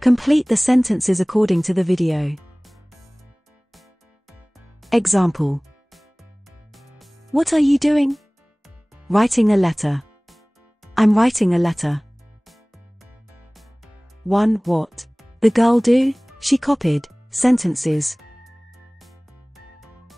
Complete the sentences according to the video. Example. What are you doing? Writing a letter. I'm writing a letter. 1. What? The girl do? She copied. Sentences.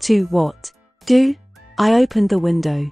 2. What? Do? I opened the window.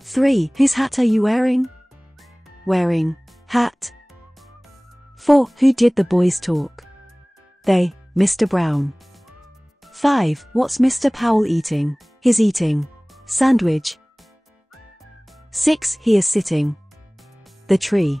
3. Whose hat are you wearing? Wearing. Hat. 4. Who did the boys talk? They, Mr. Brown. 5. What's Mr. Powell eating? He's eating. Sandwich. 6. He is sitting. The tree.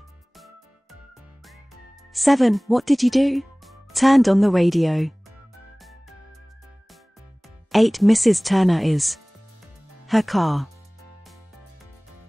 7. What did you do? Turned on the radio. 8. Mrs. Turner is. Her car.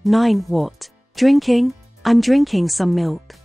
9. What? Drinking? I'm drinking some milk.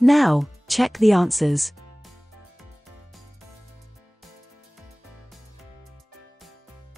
Now, check the answers.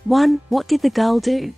One, what did the girl do?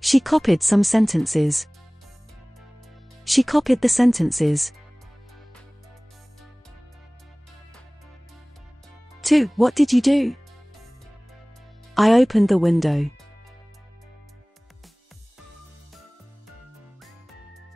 She copied some sentences. She copied the sentences. 2. What did you do? I opened the window.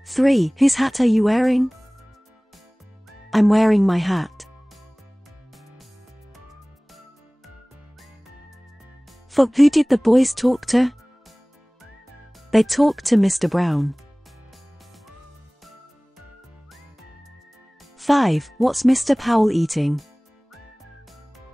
3. Whose hat are you wearing? I'm wearing my hat. For Who did the boys talk to? They talked to Mr. Brown. 5. What's Mr. Powell eating?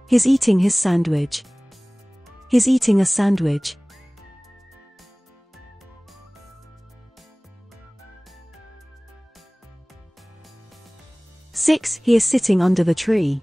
He's eating his sandwich. He's eating a sandwich. Six, he is sitting under the tree.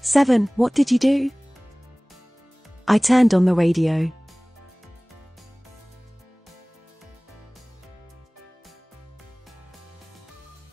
Seven, what did you do? I turned on the radio.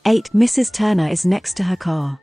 8. Mrs. Turner is next to her car.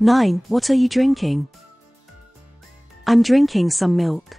Nine. What are you drinking? I'm drinking some milk.